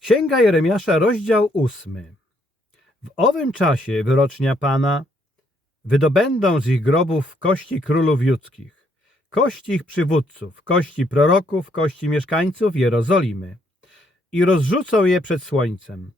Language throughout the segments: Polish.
Księga Jeremiasza, rozdział ósmy. W owym czasie wyrocznia Pana wydobędą z ich grobów kości królów judzkich, kości ich przywódców, kości proroków, kości mieszkańców Jerozolimy i rozrzucą je przed słońcem,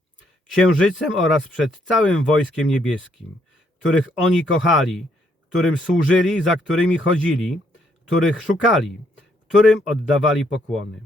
księżycem oraz przed całym wojskiem niebieskim, których oni kochali, którym służyli, za którymi chodzili, których szukali, którym oddawali pokłony.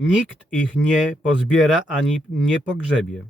Nikt ich nie pozbiera ani nie pogrzebie.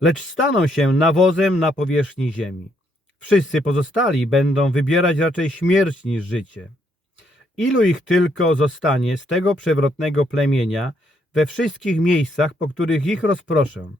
Lecz staną się nawozem na powierzchni ziemi. Wszyscy pozostali będą wybierać raczej śmierć niż życie. Ilu ich tylko zostanie z tego przewrotnego plemienia we wszystkich miejscach, po których ich rozproszę,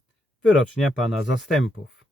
wyrocznia Pana zastępów.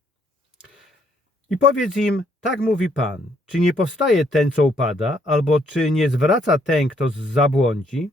I powiedz im, tak mówi Pan, czy nie powstaje ten, co upada, albo czy nie zwraca ten, kto zabłądzi?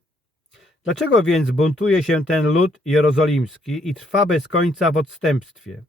Dlaczego więc buntuje się ten lud jerozolimski i trwa bez końca w odstępstwie?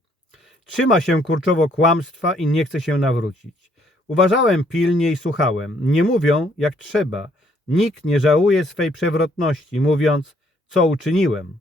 Trzyma się kurczowo kłamstwa i nie chce się nawrócić. Uważałem pilnie i słuchałem. Nie mówią jak trzeba. Nikt nie żałuje swej przewrotności, mówiąc, co uczyniłem.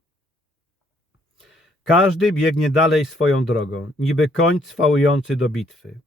Każdy biegnie dalej swoją drogą, niby koń cwałujący do bitwy.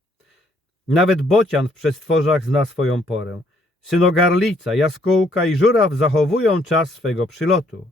Nawet bocian w przestworzach zna swoją porę. Synogarlica, jaskółka i żuraw zachowują czas swego przylotu.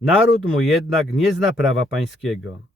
Naród mu jednak nie zna prawa pańskiego.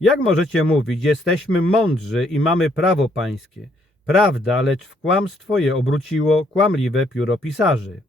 Jak możecie mówić, jesteśmy mądrzy i mamy prawo pańskie? Prawda, lecz w kłamstwo je obróciło kłamliwe pióro pisarzy.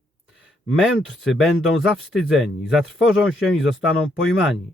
Mędrcy będą zawstydzeni, zatrwożą się i zostaną pojmani.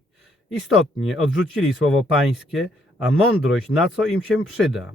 Istotnie odrzucili słowo pańskie, a mądrość na co im się przyda.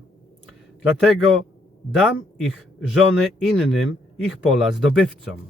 Dlatego dam ich żony innym, ich pola zdobywcom.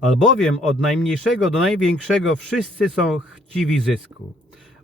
Albowiem od najmniejszego do największego wszyscy są chciwi zysku.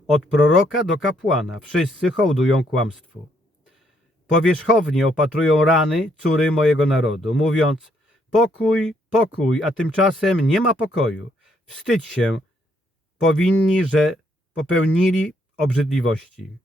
Od proroka do kapłana wszyscy hołdują kłamstwu. Powierzchownie opatrują rany córy mojego narodu, mówiąc pokój, pokój, a tymczasem nie ma pokoju. Wstydź się, powinni, że popełnili obrzydliwości.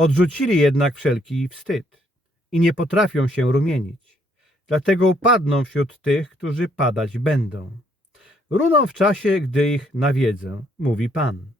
Odrzucili jednak wszelki wstyd i nie potrafią się rumienić. Dlatego upadną wśród tych, którzy padać będą. Runą w czasie, gdy ich nawiedzę, mówi Pan.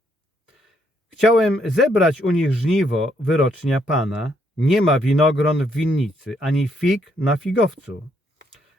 Chciałem zebrać u nich żniwo wyrocznia Pana. Nie ma winogron w winnicy, ani fig na figowcu.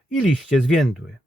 I liście zwiędły.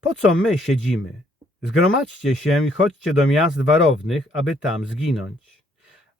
Po co my siedzimy? Zgromadźcie się i chodźcie do miast warownych, aby tam zginąć.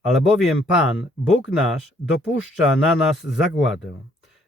Albowiem Pan, Bóg nasz, dopuszcza na nas zagładę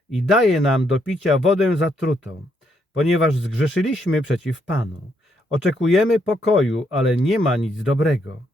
i daje nam do picia wodę zatrutą, ponieważ zgrzeszyliśmy przeciw Panu. Oczekujemy pokoju, ale nie ma nic dobrego.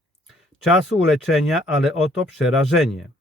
Czasu uleczenia, ale oto przerażenie.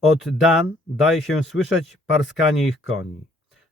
Od Dan daje się słyszeć parskanie ich koni.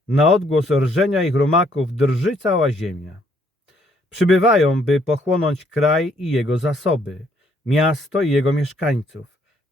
Na odgłos rżenia ich rumaków drży cała ziemia. Przybywają, by pochłonąć kraj i jego zasoby, miasto i jego mieszkańców.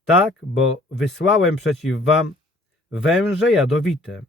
Tak, bo wysłałem przeciw wam węże jadowite,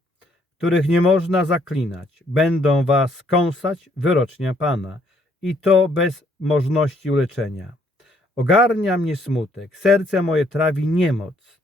których nie można zaklinać. Będą was kąsać wyrocznia Pana i to bez możności uleczenia. Ogarnia mnie smutek, serce moje trawi niemoc,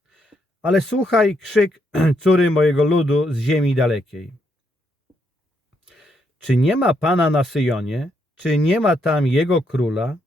ale słuchaj krzyk córy mojego ludu z ziemi dalekiej. Czy nie ma Pana na Syjonie? Czy nie ma tam Jego Króla?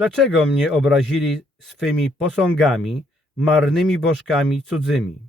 Dlaczego mnie obrazili swymi posągami, marnymi bożkami cudzymi?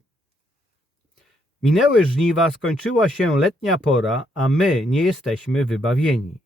Minęły żniwa, skończyła się letnia pora, a my nie jesteśmy wybawieni.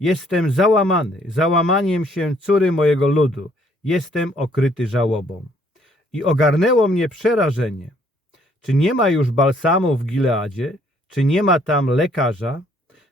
Jestem załamany, załamaniem się córy mojego ludu, jestem okryty żałobą. I ogarnęło mnie przerażenie. Czy nie ma już balsamu w Gileadzie? Czy nie ma tam lekarza?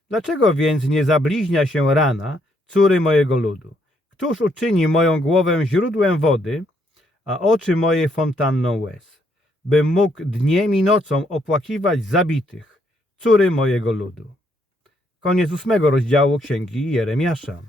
Dlaczego więc nie zabliźnia się rana córy mojego ludu? Któż uczyni moją głowę źródłem wody, a oczy moje fontanną łez? Bym mógł dniem i nocą opłakiwać zabitych, córy mojego ludu. Koniec ósmego rozdziału Księgi Jeremiasza.